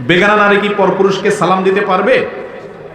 বেগানা নারী কি পরপুরুষকে সালাম দিতে পারবে?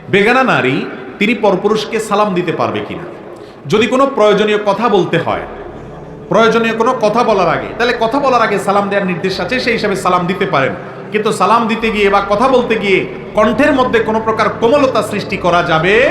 বেগানা নারী, তিনি পরপুরুষকে সালাম দিতে পারবে কিনা? যদি কোনো প্রয়োজনীয় কথা বলতে হয়, প্রয়োজনীয় কোনো কথা বলার আগে, তাহলে কথা বলার আগে সালাম দেওয়ার নির্দেশ আছে, সেই হিসাবে সালাম দিতে পারেন। কিন্তু সালাম দিতে গিয়ে বা কথা বলতে গিয়ে কণ্ঠের মধ্যে কোনো প্রকার কোমলতা সৃষ্টি করা যাবে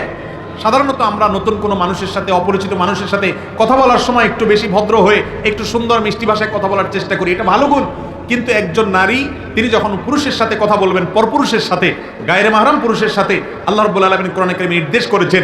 সাধারণত আমরা নতুন কোনো মানুষের সাথে, অপরিচিত মানুষের সাথে কথা বলার সময় একটু বেশি ভদ্র হয়ে, একটু সুন্দর মিষ্টি ভাষায় কথা বলার চেষ্টা করি। এটা ভালো গুণ। কিন্তু একজন নারী, তিনি যখন পুরুষের সাথে কথা বলবেন, পরপুরুষের সাথে, গায়ের মাহরাম পুরুষের সাথে, আল্লাহ রব্বুল আলমিন কোরআন নির্দেশ করেছেন,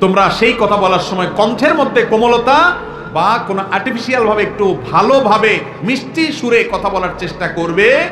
তোমরা সেই কথা বলার সময় কণ্ঠের মধ্যে কোমলতা বা কোনো আর্টিফিশিয়ালভাবে একটু ভালোভাবে মিষ্টি সুরে কথা বলার চেষ্টা করবে।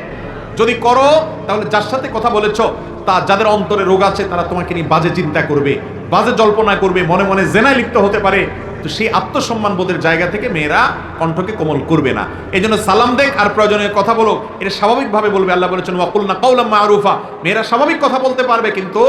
যদি করো, তাহলে যার সাথে কথা বলেছ তা যাদের অন্তরে রোগ আছে, তারা তোমাকে নিয়ে বাজে চিন্তা করবে, বাজে জল্পনা করবে, মনে মনে জেনায় লিপ্ত হতে পারে। তো সেই আত্মসম্মান বোধের জায়গা থেকে মেয়েরা কণ্ঠকে কোমল করবে না। এই জন্য সালাম দেখ আর প্রয়োজনীয় কথা বলো। এটা স্বাভাবিকভাবে বলবে, আল্লাহ বলেছেন ওয়াকুল না কাউলাম মারুফা। মেয়েরা স্বাভাবিক কথা বলতে পারবে, কিন্তু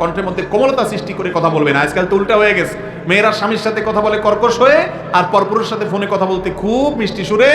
কণ্ঠের মধ্যে কোমলতা সৃষ্টি করে কথা বলবে না। আজকাল তো উল্টা হয়ে গেছে। মেয়েরা স্বামীর সাথে কথা বলে কর্কশ হয়ে, আর পরপুরুষের সাথে ফোনে কথা বলতে খুব মিষ্টি সুরে,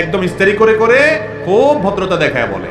একদম ইস্তারি করে করে, খুব ভদ্রতা দেখায় বলে।